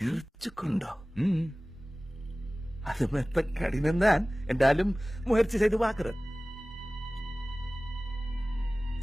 ചിരിച്ചുകൊണ്ടോ അത് വെപ്പൻ കഠിനം താൻ എന്തായാലും മുയற்சி ചെയ്ത് പാക്കുന്നത്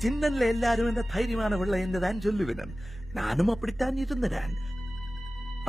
சின்னன்ல எல்லாரும் இந்த தைரியமான பிள்ளை என்றுதான் சொல்லுவினன் நானும் அப்படித்தான் இருந்தேன்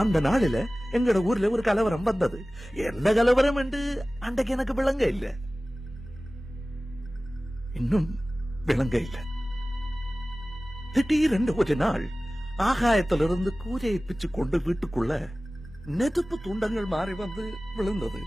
அந்த நாளில எங்கட ஊர்ல ஒரு கலவரம் வந்தது எந்த கலவரம் என்று அன்றைக்கு எனக்கு விளங்க இல்ல இன்னும் விளங்க இல்ல திடீரென்று ஒரு நாள் ஆகாயத்திலிருந்து கூரையை பிச்சு கொண்டு வீட்டுக்குள்ள நெருப்பு துண்டங்கள் மாறி வந்து விழுந்தது.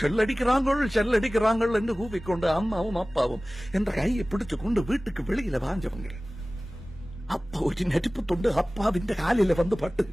செல்லடிக்கிறாங்கள் செல்லடிக்கிறாங்கள் என்று கூப்பிக்கொண்டு அம்மாவும் அப்பாவும் என்ற கையை பிடிச்சு கொண்டு வீட்டுக்கு வெளியில வாஞ்சவங்க. அப்ப ஒரு நெருப்பு துண்டு அப்பாவின் காலில வந்து பட்டு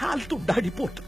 கால் துண்டாடி போட்டு.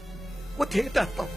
ஒற்றேட்ட அர்த்தம்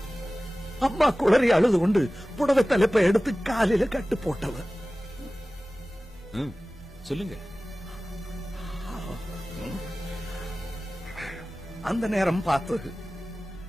அம்மா குளறி அழுது கொண்டு புடவை தலைப்பை எடுத்து காலில கட்டு போட்டவ. சொல்லுங்க. அந்த நேரம் பார்த்தது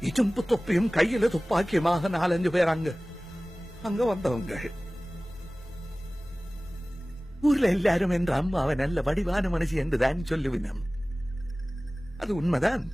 இஜும்பு தொப்பியும் கையில துப்பாக்கியுமாக நாலஞ்சு பேர் அங்க அங்க வந்தவங்க ஊர்ல எல்லாரும் என்ற அம்மாவை நல்ல வடிவான மனுஷி என்றுதான் சொல்லுவினம். அது உண்மைதான்.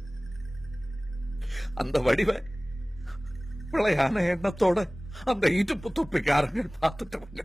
அந்த வடிவ பிழையான எண்ணத்தோட அந்த இடுப்பு தொப்பிக்காரங்க பார்த்துட்டவங்க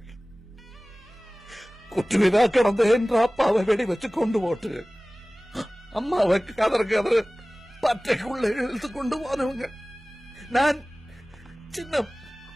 குற்றுவிதா கிடந்த என்ற அப்பாவை வெடி வச்சு கொண்டு போட்டு அம்மாவை கதறு கதறு பற்றைக்குள்ள இழுத்து கொண்டு போனவங்க நான் சின்ன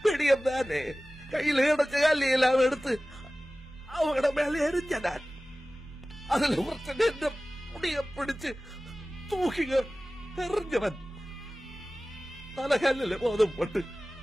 பெடியம் தானே கையில இடச்ச காலி எல்லாம் எடுத்து அவங்கள மேல எரிஞ்ச நான் அதுல ஒருத்தன் என்ன முடிய பிடிச்சு தூக்கிங்க எறிஞ்சவன் தலைகல்லில் போதும் போட்டு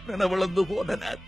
நினைவிழந்து போன நான்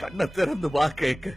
கண்ணை திறந்து வா கேட்க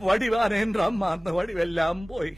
வடிவான என்ற அம்மா அந்த வடிவெல்லாம் போய்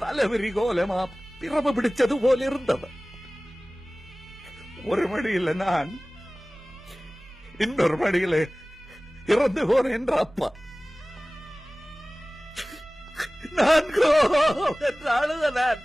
தலைவிரி கோலமா பிரம பிடிச்சது போல இருந்தவன் ஒரு மடியில நான் இன்னொரு மடியில இறந்து போறேன் என்ற அப்பா. நான் என்று அழுத நான்.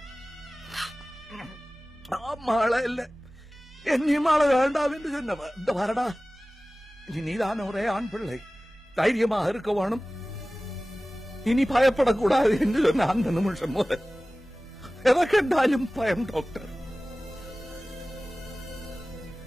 ஆமா இல்ல. என்னையும் ஆள வேண்டாம் என்று சொன்னவன் இந்த வரடா இனி நீதான ஒரே ஆண் பிள்ளை. தைரியமாக இருக்க வேணும். இனி பயப்படக்கூடாது என்று சொன்ன அந்த நிமிஷம் முதல். எதற்கென்றாலும் பயம் டாக்டர்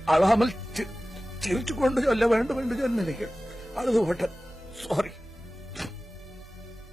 அழாமல் சி- சிரிச்சு கொண்டு சொல்ல வேண்டும் என்று சொன்னீர்கள் அழுது விட்டேன் சாரி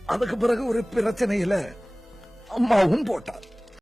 அதுக்கு பிறகு ஒரு பிரச்சனையில அம்மாவும் போட்டார்